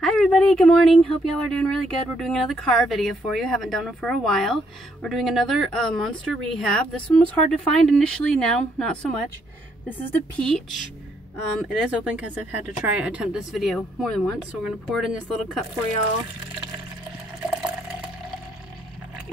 Hi everybody, good morning. Hope y'all are doing really good. We're doing another car video for you. Haven't done one for a while. We're doing another uh, Monster Rehab. This one was hard to find initially, now not so much. This is the Peach. Um, it is open because I've had to try attempt this video more than once. So we're going to pour it in this little cup for y'all.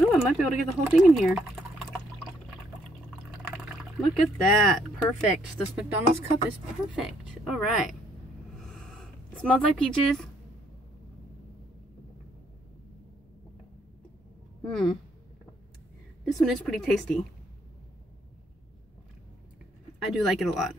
Ooh, I might be able to get the whole thing in here. Look at that. Perfect. This McDonald's cup is perfect. All right. It smells like peaches. Hmm. This one is pretty tasty. I do like it a lot.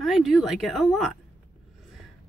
I do like it a lot.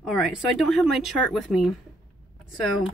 Alright, so I don't have my chart with me. So,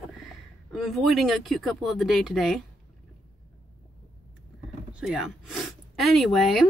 I'm avoiding a cute couple of the day today. So yeah. Anyway,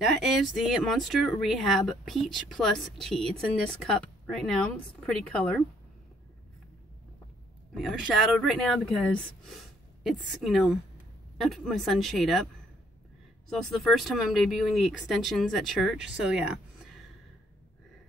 that is the Monster Rehab Peach Plus Tea. It's in this cup right now. It's pretty color. We are shadowed right now because it's, you know, I put my sunshade up. It's also the first time I'm debuting the extensions at church, so yeah.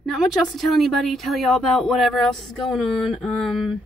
Not much else to tell anybody, tell y'all about whatever else is going on. Um,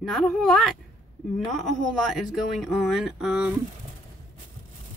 not a whole lot. Not a whole lot is going on. Um,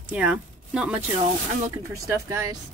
yeah, not much at all. I'm looking for stuff, guys.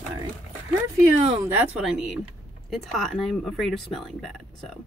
Sorry. Perfume, that's what I need. It's hot and I'm afraid of smelling bad, so.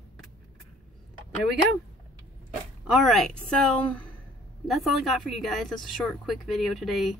There we go. Alright, so that's all I got for you guys. That's a short, quick video today.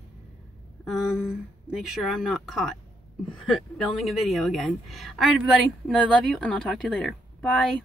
Um, make sure I'm not caught filming a video again. Alright, everybody. I love you, and I'll talk to you later. Bye.